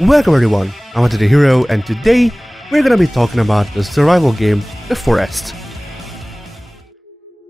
Welcome everyone, I'm the Hero and today we're gonna be talking about the survival game The Forest.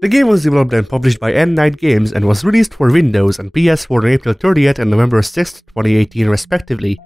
The game was developed and published by Endnight Games and was released for Windows and PS4 on April 30th and November 6th, 2018 respectively.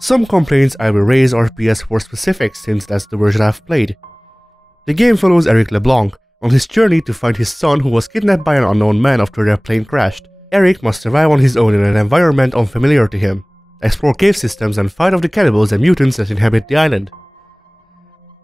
Some complaints I will raise are PS4 specific since that's the version I've played. The game follows Eric LeBlanc on his journey to find his son who was kidnapped by an unknown man after their plane crashed. Eric must survive on his own in an environment unfamiliar to him, explore cave systems and fight off the cannibals and mutants that inhabit the island.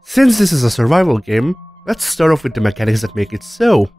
Since this is a survival game, let's start off with the mechanics that make it so.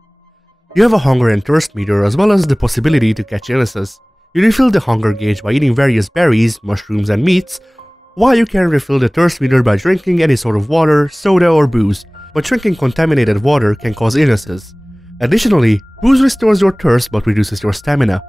You have a hunger and thirst meter as well as the possibility to catch illnesses. You refill the hunger gauge by eating various berries, mushrooms and meats, while you can refill the thirst meter by drinking any sort of water, soda or booze, but drinking contaminated water can cause illnesses. Additionally, booze restores your thirst but reduces your stamina.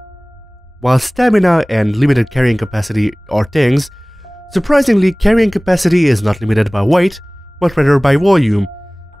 While stamina and limited carrying capacity are things, surprisingly carrying capacity is not limited by weight, but rather by volume.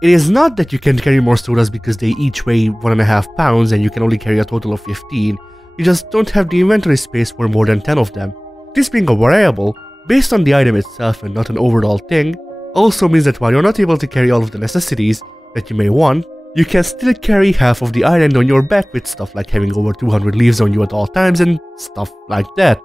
It is not that you can carry more sodas because they each weigh 1.5 pounds and you can only carry a total of 15, you just don't have the inventory space for more than 10 of them. This being a variable, based on the item itself and not an overall thing, also means that while you're not able to carry all of the necessities that you may want, you can still carry half of the island on your back with stuff like having over 200 leaves on you at all times and stuff like that.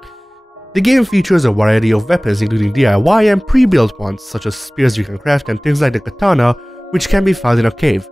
The game features a variety of weapons including DIY and pre-built ones such as spears you can craft and things like the katana which can be found in a cave.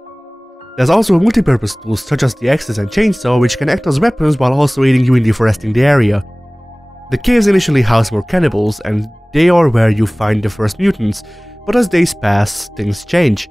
There's also multi-purpose tools such as the axes and chainsaw which can act as weapons while also aiding you in deforesting the area. The caves initially house more cannibals and they are where you find the first mutants, but as days pass, things change.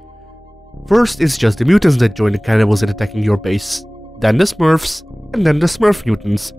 First, it's just the mutants that join the cannibals in attacking your base, then the smurfs, and then the smurf mutants.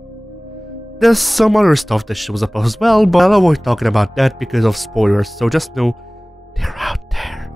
There's some other stuff that shows up as well, but I'll avoid talking about that because of spoilers, so just know they're out there.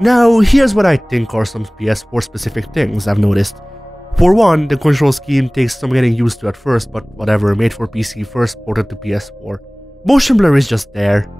Now, here's what I think are some PS4 specific things I've noticed. For one, the control scheme takes some getting used to at first, but whatever, made for PC first, ported to PS4. Motion blur is just there,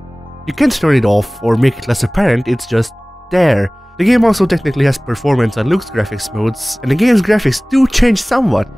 you can't turn it off or make it less apparent, it's just there. The game also technically has performance and looks graphics modes, and the game's graphics do change somewhat,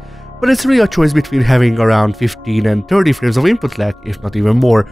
but it's really a choice between having around 15 and 30 frames of input lag, if not even more.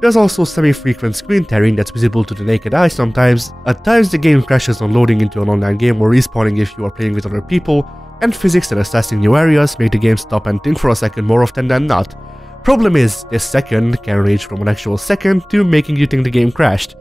There's also semi-frequent screen tearing that's visible to the naked eye sometimes, at times the game crashes on loading into an online game or respawning if you are playing with other people, and physics and assessing new areas make the game stop and think for a second more often than not. Problem is, this second can range from an actual second to making you think the game crashed.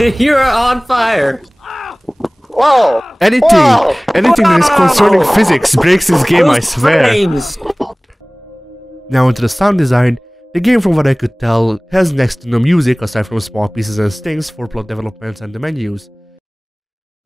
You're on fire! Whoa! Anything, Whoa! anything that is concerning physics breaks this game, I swear. Flames. Now into the sound design, the game from what I could tell has next to no music aside from small pieces and stings for plot developments and the menus.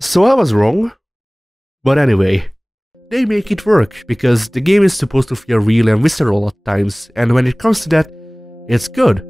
So I was wrong. But anyway, they make it work because the game is supposed to feel real and visceral at times, and when it comes to that, it's good.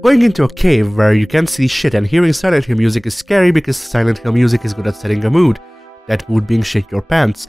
Going into a cave where you can't see shit and hearing Silent Hill music is scary because Silent Hill music is good at setting a mood, that mood being shake your pants.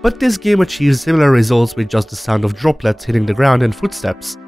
But this game achieves similar results with just the sound of droplets hitting the ground and footsteps.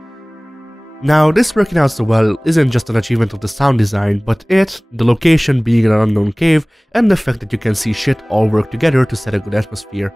Now, this working out so well isn't just an achievement of the sound design, but it, the location being an unknown cave, and the fact that you can see shit all work together to set a good atmosphere.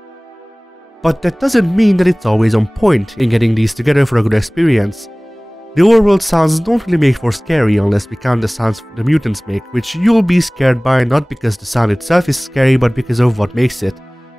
But that doesn't mean that it's always on point in getting these together for a good experience. The overworld sounds don't really make for scary unless we count the sounds the mutants make, which you'll be scared by not because the sound itself is scary but because of what makes it.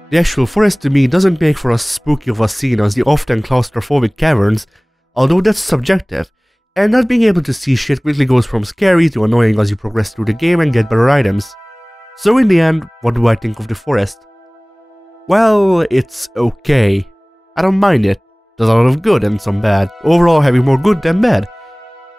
The actual forest to me doesn't make for as spooky of a scene as the often claustrophobic caverns, although that's subjective, and not being able to see shit quickly goes from scary to annoying as you progress through the game and get better items. So in the end, what do I think of the forest? Well, it's okay. I don't mind it. There's a lot of good and some bad. Overall, having more good than bad.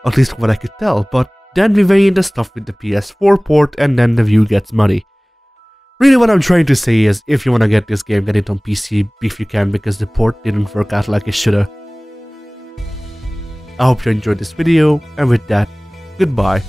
At least what I could tell, but then we weigh in the stuff with the PS4 port and then the view gets muddy. Really what I'm trying to say is, if you wanna get this game, get it on PC if you can because the port didn't work out like it shoulda. I hope you enjoyed this video, and with that, goodbye.